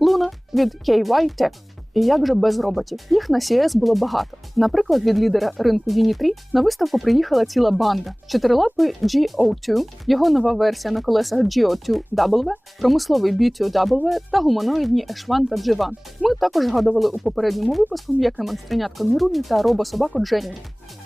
Luna від KY Tech. І як же без роботів? Їх на CES було багато. Наприклад, від лідера ринку Unitree на виставку приїхала ціла банда: чотирилапий GO2, його нова версія на колесах GO2W, промисловий B2W та гуманоїдні H1 та G1. Ми також згадували у попередньому випуску м'яке монстренятко Міруні та робособаку Дженні.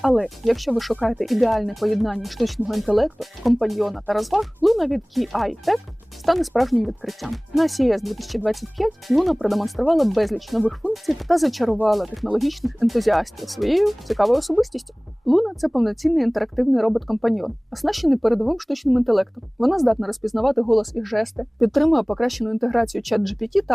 Але якщо ви шукаєте ідеальне поєднання штучного інтелекту, компаньйона та розваг, Luna від KI Tech стане справжнім відкриттям. На CES 2025 Luna продемонструвала безліч нових функцій та зачарувала технологічних ентузіастів своєю цікавою особистістю. Luna – це повноцінний інтерактивний робот-компаньйон, оснащений передовим штучним інтелектом. Вона здатна розпізнавати голос і жести, підтримує покращену інтеграцію чат-GPT та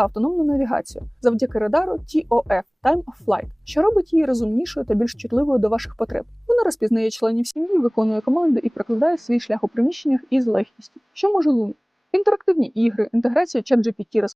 автономну навігацію завдяки радару TOF – Time of Flight, що робить її розумнішою та більш чутливою до ваших потреб. Вона розпізнає членів сім'ї, виконує команди і прокладає свій шлях у приміщеннях із легкістю. Що може Luna? Інтерактивні ігри, інтеграція чат GPT